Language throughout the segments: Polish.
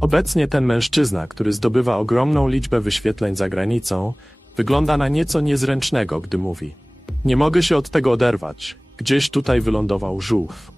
Obecnie ten mężczyzna, który zdobywa ogromną liczbę wyświetleń za granicą, wygląda na nieco niezręcznego, gdy mówi: Nie mogę się od tego oderwać. Gdzieś tutaj wylądował żółw.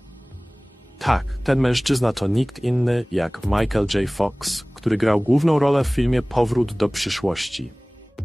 Tak, ten mężczyzna to nikt inny jak Michael J. Fox, który grał główną rolę w filmie Powrót do przyszłości.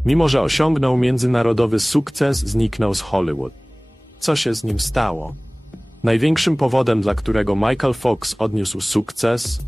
Mimo, że osiągnął międzynarodowy sukces, zniknął z Hollywood. Co się z nim stało? Największym powodem, dla którego Michael Fox odniósł sukces,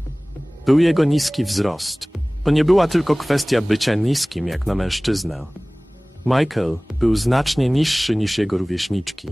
był jego niski wzrost. To nie była tylko kwestia bycia niskim jak na mężczyznę. Michael był znacznie niższy niż jego rówieśniczki.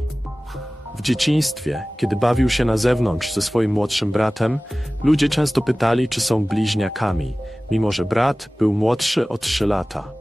W dzieciństwie, kiedy bawił się na zewnątrz ze swoim młodszym bratem, ludzie często pytali, czy są bliźniakami, mimo że brat był młodszy o 3 lata.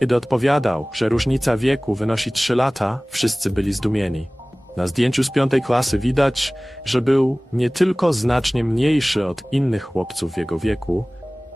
Kiedy odpowiadał, że różnica wieku wynosi 3 lata, wszyscy byli zdumieni. Na zdjęciu z piątej klasy widać, że był nie tylko znacznie mniejszy od innych chłopców jego wieku,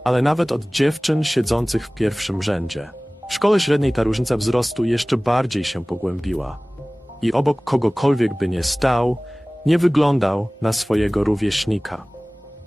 ale nawet od dziewczyn siedzących w pierwszym rzędzie. W szkole średniej ta różnica wzrostu jeszcze bardziej się pogłębiła. I obok kogokolwiek by nie stał, nie wyglądał na swojego rówieśnika.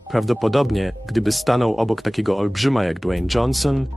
Prawdopodobnie, gdyby stanął obok takiego olbrzyma jak Dwayne Johnson,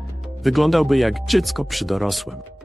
wyglądałby jak dziecko przy dorosłym.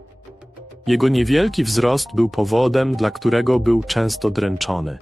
Jego niewielki wzrost był powodem, dla którego był często dręczony.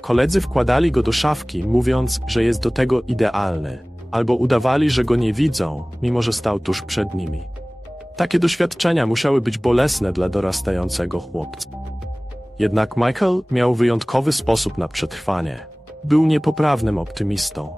Koledzy wkładali go do szafki, mówiąc, że jest do tego idealny, albo udawali, że go nie widzą, mimo że stał tuż przed nimi. Takie doświadczenia musiały być bolesne dla dorastającego chłopca. Jednak Michael miał wyjątkowy sposób na przetrwanie. Był niepoprawnym optymistą.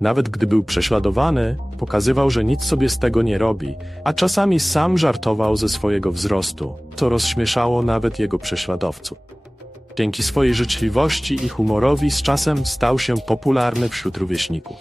Nawet gdy był prześladowany, pokazywał, że nic sobie z tego nie robi, a czasami sam żartował ze swojego wzrostu, co rozśmieszało nawet jego prześladowców. Dzięki swojej życzliwości i humorowi z czasem stał się popularny wśród rówieśników.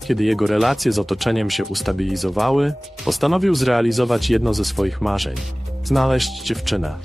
Kiedy jego relacje z otoczeniem się ustabilizowały, postanowił zrealizować jedno ze swoich marzeń znaleźć dziewczynę.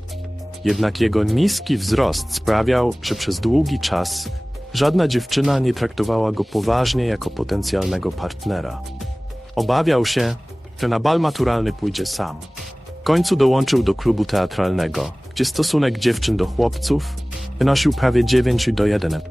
Jednak jego niski wzrost sprawiał, że przez długi czas żadna dziewczyna nie traktowała go poważnie jako potencjalnego partnera. Obawiał się, że na bal maturalny pójdzie sam. W końcu dołączył do klubu teatralnego, gdzie stosunek dziewczyn do chłopców wynosił prawie 9 do 1.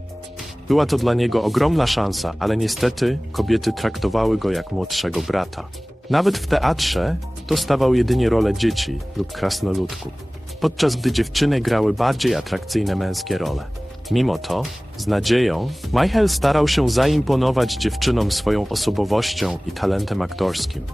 Była to dla niego ogromna szansa, ale niestety kobiety traktowały go jak młodszego brata. Nawet w teatrze dostawał jedynie rolę dzieci lub krasnoludków, podczas gdy dziewczyny grały bardziej atrakcyjne męskie role. Mimo to, z nadzieją, Michael starał się zaimponować dziewczynom swoją osobowością i talentem aktorskim.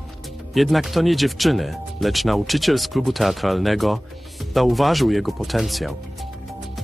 Jednak to nie dziewczyny, lecz nauczyciel z klubu teatralnego zauważył jego potencjał.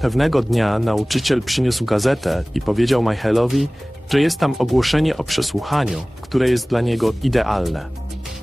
Pewnego dnia nauczyciel przyniósł gazetę i powiedział Michaelowi, że jest tam ogłoszenie o przesłuchaniu, które jest dla niego idealne.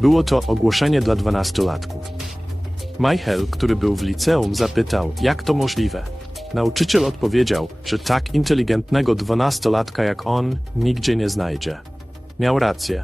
Było to ogłoszenie dla dwunastolatków. Michael, który był w liceum, zapytał, jak to możliwe. Nauczyciel odpowiedział, że tak inteligentnego dwunastolatka jak on nigdzie nie znajdzie. Miał rację.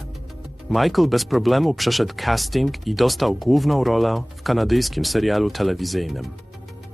Michael bez problemu przeszedł casting i dostał główną rolę w kanadyjskim serialu telewizyjnym.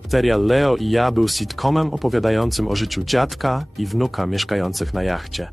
Serial Leo i ja był sitcomem opowiadającym o życiu dziadka i wnuka mieszkających na jachcie.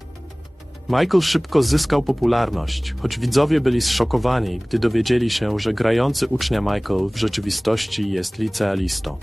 Michael szybko zyskał popularność, choć widzowie byli zszokowani, gdy dowiedzieli się, że grający ucznia Michael w rzeczywistości jest licealistą.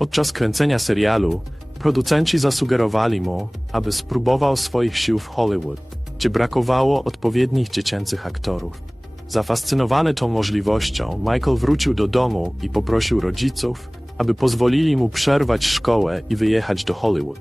Podczas kręcenia serialu producenci zasugerowali mu, aby spróbował swoich sił w Hollywood, gdzie brakowało odpowiednich dziecięcych aktorów. Zafascynowany tą możliwością, Michael wrócił do domu i poprosił rodziców, aby pozwolili mu przerwać szkołę i wyjechać do Hollywood.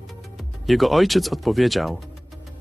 Jego ojciec odpowiedział: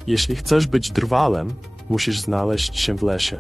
Jeśli chcesz być drwalem, musisz znaleźć się w lesie.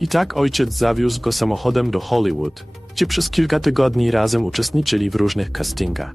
I tak ojciec zawiózł go samochodem do Hollywood, gdzie przez kilka tygodni razem uczestniczyli w różnych castingach.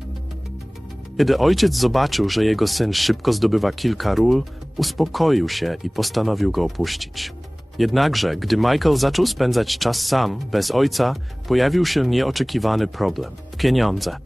Kiedy ojciec zobaczył, że jego syn szybko zdobywa kilka ról, uspokoił się i postanowił go opuścić. Jednakże, gdy Michael zaczął spędzać czas sam, bez ojca, pojawił się nieoczekiwany problem pieniądze.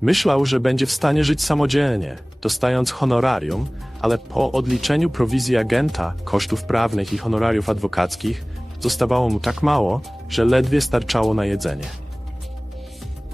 Myślał, że będzie w stanie żyć samodzielnie, dostając honorarium, ale po odliczeniu prowizji agenta, kosztów prawnych i honorariów adwokackich, zostawało mu tak mało, że ledwie starczało na jedzenie.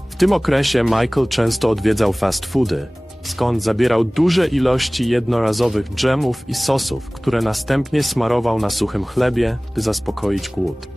W tym okresie Michael często odwiedzał fast foody, skąd zabierał duże ilości jednorazowych dżemów i sosów, które następnie smarował na suchym chlebie, by zaspokoić głód.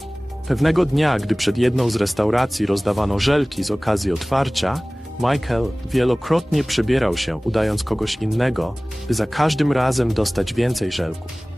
Pewnego dnia, gdy przed jedną z restauracji rozdawano żelki z okazji otwarcia, Michael wielokrotnie przebierał się, udając kogoś innego, by za każdym razem dostać więcej żelków.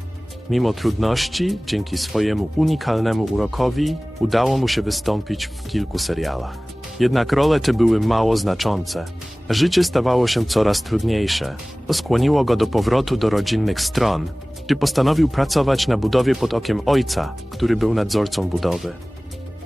Mimo trudności, dzięki swojemu unikalnemu urokowi, udało mu się wystąpić w kilku serialach. Jednak role te były mało znaczące. Życie stawało się coraz trudniejsze. To skłoniło go do powrotu do rodzinnych stron, gdzie postanowił pracować na budowie pod okiem ojca, który był nadzorcą budowy.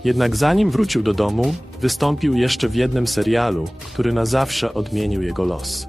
Jednak zanim wrócił do domu, wystąpił jeszcze w jednym serialu, który na zawsze odmienił jego los.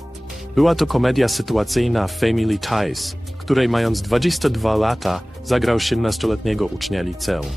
Była to komedia sytuacyjna Family Ties, której mając 22 lata zagrał 17-letniego ucznia liceum.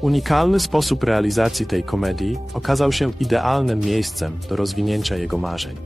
Unikalny sposób realizacji tej komedii okazał się idealnym miejscem do rozwinięcia jego marzeń.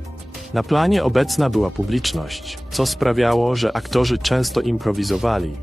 Na planie obecna była publiczność, co sprawiało, że aktorzy często improwizowali,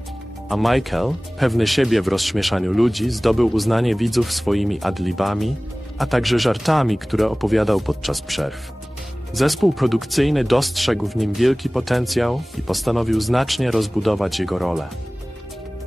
a Michael, pewny siebie w rozśmieszaniu ludzi, zdobył uznanie widzów swoimi adlibami, a także żartami, które opowiadał podczas przerw. Zespół produkcyjny dostrzegł w nim wielki potencjał i postanowił znacznie rozbudować jego rolę.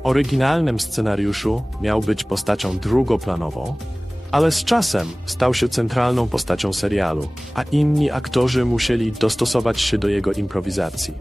Oryginalnym scenariuszu miał być postacią drugoplanową, ale z czasem stał się centralną postacią serialu, a inni aktorzy musieli dostosować się do jego improwizacji.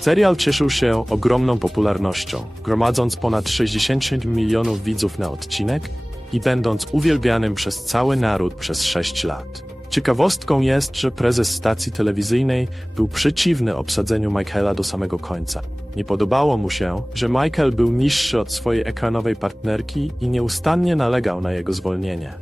Serial cieszył się ogromną popularnością, gromadząc ponad 60 milionów widzów na odcinek i będąc uwielbianym przez cały naród przez 6 lat. Ciekawostką jest, że prezes stacji telewizyjnej był przeciwny obsadzeniu Michaela do samego końca. Nie podobało mu się, że Michael był niższy od swojej ekranowej partnerki i nieustannie nalegał na jego zwolnienie.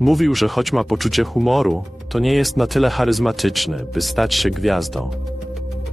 Mówił, że choć ma poczucie humoru, to nie jest na tyle charyzmatyczny, by stać się gwiazdą.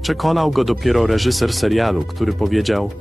Przekonał go dopiero reżyser serialu, który powiedział: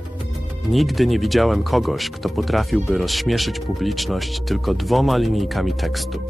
Nigdy nie widziałem kogoś, kto potrafiłby rozśmieszyć publiczność tylko dwoma linijkami tekstu.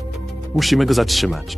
Musimy go zatrzymać.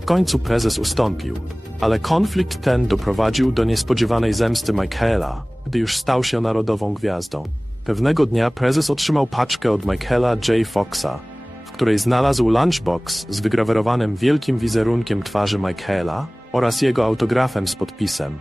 W końcu prezes ustąpił, ale konflikt ten doprowadził do niespodziewanej zemsty Michaela, gdy już stał się narodową gwiazdą. Pewnego dnia prezes otrzymał paczkę od Michaela J. Foxa, w której znalazł lunchbox z wygrawerowanym wielkim wizerunkiem twarzy Michaela oraz jego autografem z podpisem.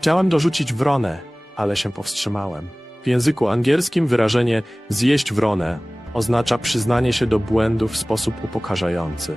Chciałem dorzucić wronę, ale się powstrzymałem. W języku angielskim wyrażenie zjeść wronę oznacza przyznanie się do błędu w sposób upokarzający.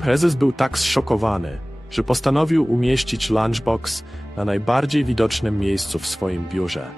Prezes był tak zszokowany, że postanowił umieścić lunchbox na najbardziej widocznym miejscu w swoim biurze,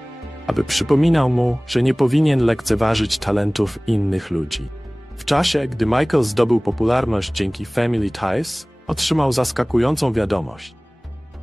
aby przypominał mu, że nie powinien lekceważyć talentów innych ludzi. W czasie, gdy Michael zdobył popularność dzięki Family Ties, otrzymał zaskakującą wiadomość.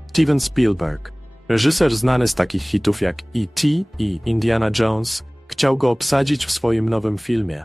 Steven Spielberg, reżyser znany z takich hitów jak E.T. i Indiana Jones, chciał go obsadzić w swoim nowym filmie.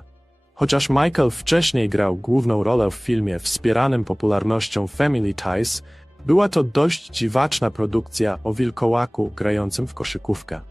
Chociaż Michael wcześniej grał główną rolę w filmie wspieranym popularnością Family Ties, była to dość dziwaczna produkcja o wilkołaku grającym w koszykówkę.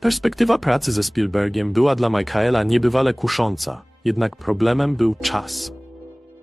Perspektywa pracy ze Spielbergiem była dla Michaela niebywale kusząca, jednak problemem był czas.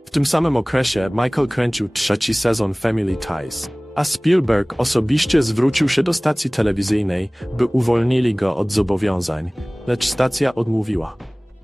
W tym samym okresie Michael kręcił trzeci sezon Family Ties, a Spielberg osobiście zwrócił się do stacji telewizyjnej, by uwolnili go od zobowiązań, lecz stacja odmówiła.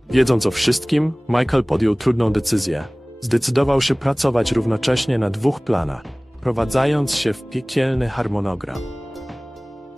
Wiedząc o wszystkim, Michael podjął trudną decyzję. Zdecydował się pracować równocześnie na dwóch planach, prowadzając się w piekielny harmonogram.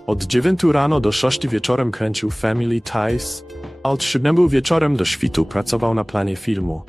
Od 9 rano do 6 wieczorem kręcił Family Ties, a od 7 wieczorem do świtu pracował na planie filmu.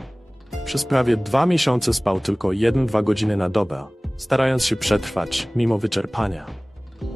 Przez prawie dwa miesiące spał tylko 1-2 godziny na dobę, starając się przetrwać mimo wyczerpania.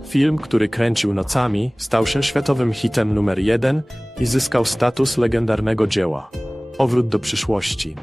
Film, który kręcił nocami, stał się światowym hitem numer jeden i zyskał status legendarnego dzieła. Powrót do przyszłości.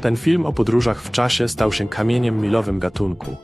Ten film o podróżach w czasie stał się kamieniem milowym gatunku,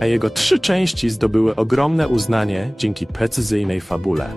a jego trzy części zdobyły ogromne uznanie dzięki precyzyjnej fabule.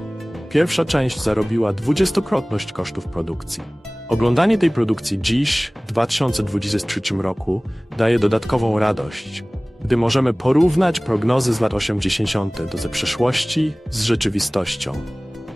Pierwsza część zarobiła dwudziestokrotność kosztów produkcji. Oglądanie tej produkcji dziś, w 2023 roku, daje dodatkową radość, gdy możemy porównać prognozy z lat 80. do ze przyszłości z rzeczywistością.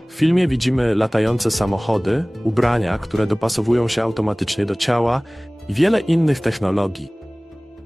W filmie widzimy latające samochody, ubrania, które dopasowują się automatycznie do ciała i wiele innych technologii,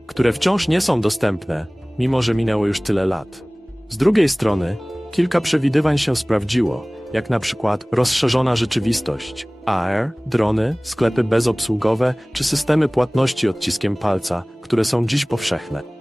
które wciąż nie są dostępne, mimo że minęło już tyle lat. Z drugiej strony, kilka przewidywań się sprawdziło, jak na przykład rozszerzona rzeczywistość, AR, drony, sklepy bezobsługowe czy systemy płatności odciskiem palca, które są dziś powszechne.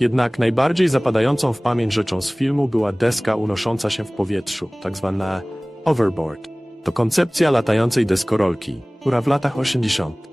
Jednak najbardziej zapadającą w pamięć rzeczą z filmu była deska unosząca się w powietrzu, tak zwana overboard. To koncepcja latającej deskorolki, która w latach 80.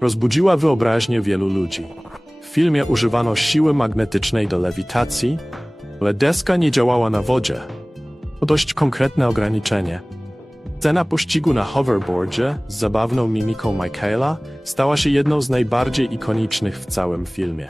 rozbudziła wyobraźnię wielu ludzi. W filmie używano siły magnetycznej do lewitacji, ale deska nie działała na wodzie, to dość konkretne ograniczenie. Scena pościgu na hoverboardzie z zabawną mimiką Michaela stała się jedną z najbardziej ikonicznych w całym filmie.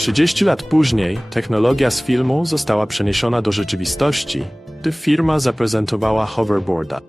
30 lat później technologia z filmu została przeniesiona do rzeczywistości, gdy firma zaprezentowała hoverboarda.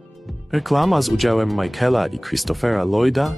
Reklama z udziałem Michaela i Christophera Lloyda,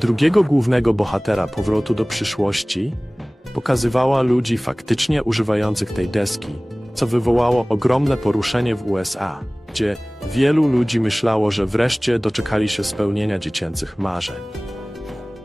drugiego głównego bohatera powrotu do przyszłości, pokazywała ludzi faktycznie używających tej deski, co wywołało ogromne poruszenie w USA, gdzie wielu ludzi myślało, że wreszcie doczekali się spełnienia dziecięcych marzeń.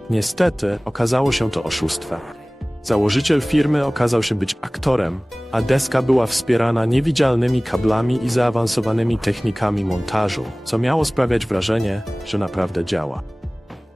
Niestety okazało się to oszustwem. Założyciel firmy okazał się być aktorem, a deska była wspierana niewidzialnymi kablami i zaawansowanymi technikami montażu, co miało sprawiać wrażenie, że naprawdę działa.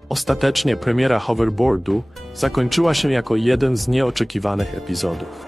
Ostatecznie premiera hoverboardu zakończyła się jako jeden z nieoczekiwanych epizodów.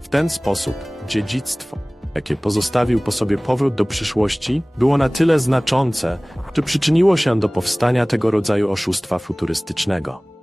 W ten sposób dziedzictwo, jakie pozostawił po sobie powrót do przyszłości, było na tyle znaczące, że przyczyniło się do powstania tego rodzaju oszustwa futurystycznego.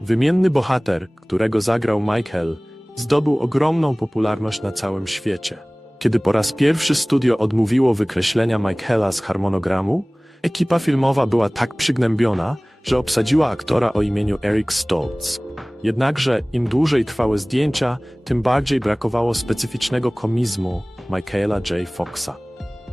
Wymienny bohater, którego zagrał Michael, zdobył ogromną popularność na całym świecie. Kiedy po raz pierwszy studio odmówiło wykreślenia Michaela z harmonogramu, ekipa filmowa była tak przygnębiona, że obsadziła aktora o imieniu Eric Stoltz. Jednakże im dłużej trwały zdjęcia, tym bardziej brakowało specyficznego komizmu Michaela J. Foxa.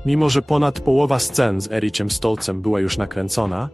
Mimo, że ponad połowa scen z Ericiem Stoltzem była już nakręcona,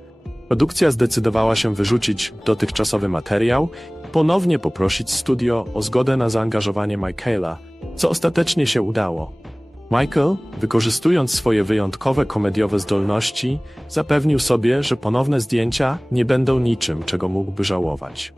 produkcja zdecydowała się wyrzucić dotychczasowy materiał i ponownie poprosić studio o zgodę na zaangażowanie Michaela, co ostatecznie się udało. Michael, wykorzystując swoje wyjątkowe komediowe zdolności, zapewnił sobie, że ponowne zdjęcia nie będą niczym, czego mógłby żałować.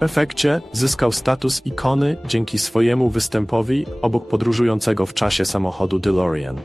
W efekcie zyskał status ikony dzięki swojemu występowi obok podróżującego w czasie samochodu DeLorean.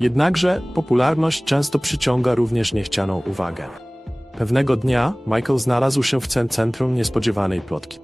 Jednakże popularność często przyciąga również niechcianą uwagę. Pewnego dnia Michael znalazł się w cen- centrum niespodziewanej plotki.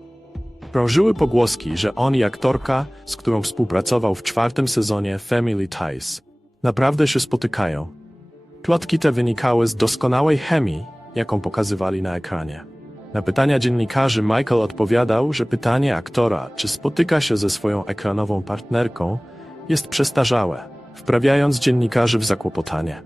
Krążyły pogłoski, że on i aktorka, z którą współpracował w czwartym sezonie Family Ties, naprawdę się spotykają. Plotki te wynikały z doskonałej chemii, jaką pokazywali na ekranie. Na pytania dziennikarzy Michael odpowiadał, że pytanie aktora, czy spotyka się ze swoją ekranową partnerką, jest przestarzałe, wprawiając dziennikarzy w zakłopotanie.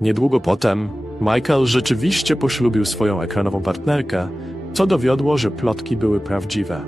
Niedługo potem Michael rzeczywiście poślubił swoją ekranową partnerkę, co dowiodło, że plotki były prawdziwe.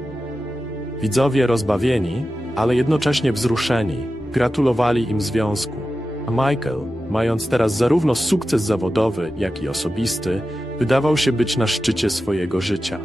Widzowie rozbawieni, ale jednocześnie wzruszeni, gratulowali im związku. A Michael, mając teraz zarówno sukces zawodowy, jak i osobisty, wydawał się być na szczycie swojego życia.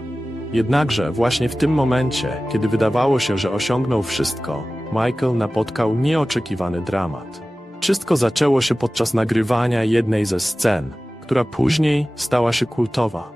Jednakże właśnie w tym momencie, kiedy wydawało się, że osiągnął wszystko, Michael napotkał nieoczekiwany dramat. Wszystko zaczęło się podczas nagrywania jednej ze scen, która później stała się kultowa.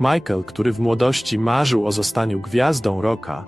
Michael, który w młodości marzył o zostaniu gwiazdą rocka,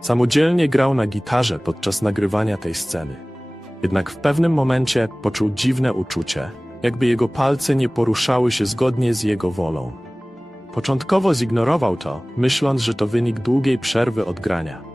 samodzielnie grał na gitarze podczas nagrywania tej sceny. Jednak w pewnym momencie poczuł dziwne uczucie, jakby jego palce nie poruszały się zgodnie z jego wolą. Początkowo zignorował to, myśląc, że to wynik długiej przerwy od grania.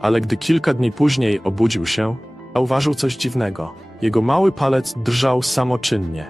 Ale gdy kilka dni później obudził się, zauważył coś dziwnego. Jego mały palec drżał samoczynnie.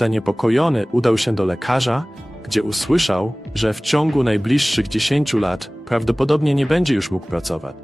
Zaniepokojony udał się do lekarza, gdzie usłyszał, że w ciągu najbliższych 10 lat prawdopodobnie nie będzie już mógł pracować.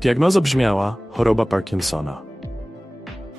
Diagnoza brzmiała choroba Parkinsona.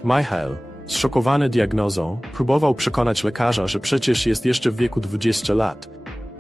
Michael, zszokowany diagnozą, próbował przekonać lekarza, że przecież jest jeszcze w wieku 20 lat,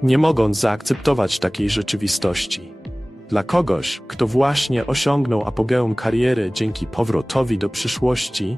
nie mogąc zaakceptować takiej rzeczywistości. Dla kogoś, kto właśnie osiągnął apogeum kariery dzięki powrotowi do przyszłości,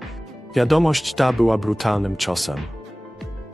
wiadomość ta była brutalnym ciosem.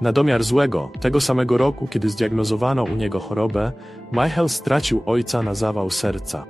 Na domiar złego, tego samego roku, kiedy zdiagnozowano u niego chorobę, Michael stracił ojca na zawał serca.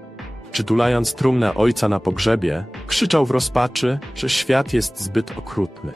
Przytulając trumnę ojca na pogrzebie, krzyczał w rozpaczy, że świat jest zbyt okrutny.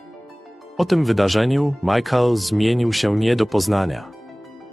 Po tym wydarzeniu Michael zmienił się nie do poznania.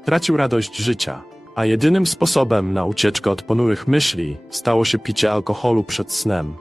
Tracił radość życia, a jedynym sposobem na ucieczkę od ponurych myśli stało się picie alkoholu przed snem.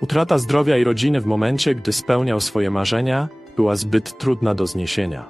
Utrata zdrowia i rodziny w momencie, gdy spełniał swoje marzenia, była zbyt trudna do zniesienia.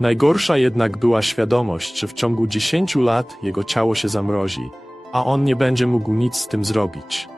Najgorsza jednak była świadomość, że w ciągu 10 lat jego ciało się zamrozi, a on nie będzie mógł nic z tym zrobić.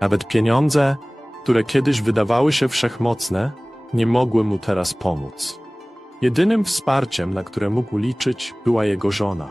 Nawet pieniądze, które kiedyś wydawały się wszechmocne, nie mogły mu teraz pomóc. Jedynym wsparciem, na które mógł liczyć, była jego żona.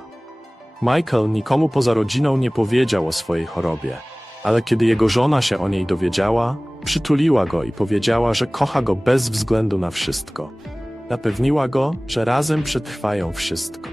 Michael nikomu poza rodziną nie powiedział o swojej chorobie. Ale kiedy jego żona się o niej dowiedziała, przytuliła go i powiedziała, że kocha go bez względu na wszystko. Zapewniła go, że razem przetrwają wszystko.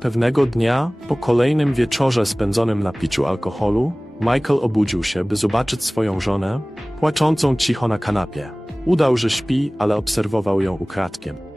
Pewnego dnia, po kolejnym wieczorze spędzonym na piciu alkoholu, Michael obudził się, by zobaczyć swoją żonę, płaczącą cicho na kanapie. Udał, że śpi, ale obserwował ją ukradkiem.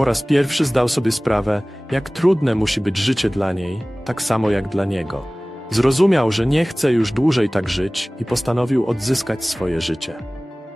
Po raz pierwszy zdał sobie sprawę, jak trudne musi być życie dla niej, tak samo jak dla niego. Zrozumiał, że nie chce już dłużej tak żyć i postanowił odzyskać swoje życie.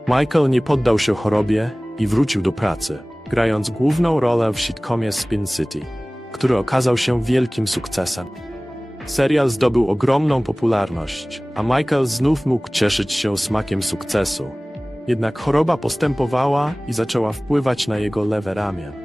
Michael nie poddał się chorobie i wrócił do pracy, grając główną rolę w sitcomie Spin City, który okazał się wielkim sukcesem. Serial zdobył ogromną popularność, a Michael znów mógł cieszyć się smakiem sukcesu. Jednak choroba postępowała i zaczęła wpływać na jego lewe ramię.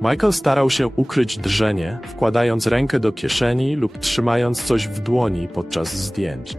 Michael starał się ukryć drżenie, wkładając rękę do kieszeni lub trzymając coś w dłoni podczas zdjęć.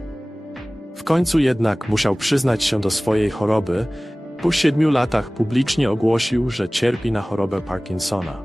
W końcu jednak musiał przyznać się do swojej choroby. Po siedmiu latach publicznie ogłosił, że cierpi na chorobę Parkinsona.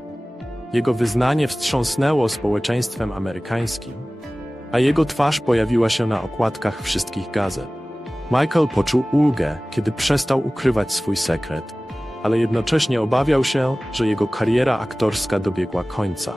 Jego wyznanie wstrząsnęło społeczeństwem amerykańskim, a jego twarz pojawiła się na okładkach wszystkich gazet. Michael poczuł ulgę, kiedy przestał ukrywać swój sekret, ale jednocześnie obawiał się, że jego kariera aktorska dobiegła końca.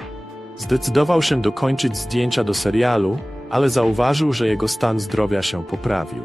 Zdecydował się dokończyć zdjęcia do serialu, ale zauważył, że jego stan zdrowia się poprawił.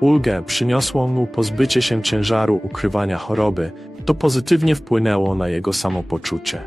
Ulgę przyniosło mu pozbycie się ciężaru ukrywania choroby, to pozytywnie wpłynęło na jego samopoczucie.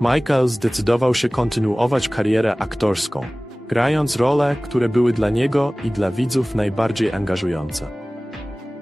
Michael zdecydował się kontynuować karierę aktorską, grając role, które były dla niego i dla widzów najbardziej angażujące.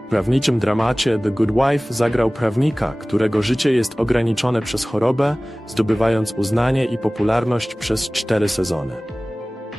Prawniczym dramacie The Good Wife zagrał prawnika, którego życie jest ograniczone przez chorobę, zdobywając uznanie i popularność przez cztery sezony.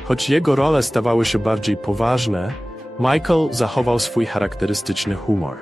Choć jego role stawały się bardziej poważne, Michael zachował swój charakterystyczny humor.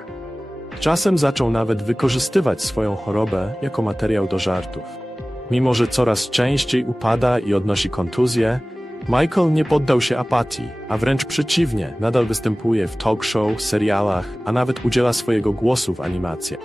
Czasem zaczął nawet wykorzystywać swoją chorobę jako materiał do żartów. Mimo, że coraz częściej upada i odnosi kontuzje, Michael nie poddał się apatii, a wręcz przeciwnie, nadal występuje w talk show, serialach, a nawet udziela swojego głosu w animacjach.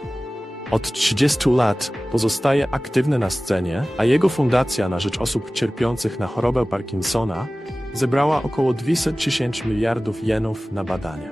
Od 30 lat pozostaje aktywny na scenie, a jego fundacja na rzecz osób cierpiących na chorobę Parkinsona zebrała około 210 miliardów jenów na badania.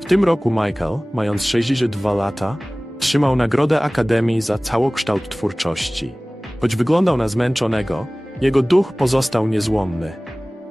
W tym roku Michael, mając 62 lata, trzymał Nagrodę Akademii za całokształt twórczości. Choć wyglądał na zmęczonego, jego duch pozostał niezłomny.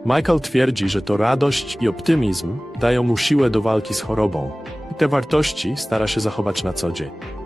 Michael twierdzi, że to radość i optymizm dają mu siłę do walki z chorobą i te wartości stara się zachować na co dzień.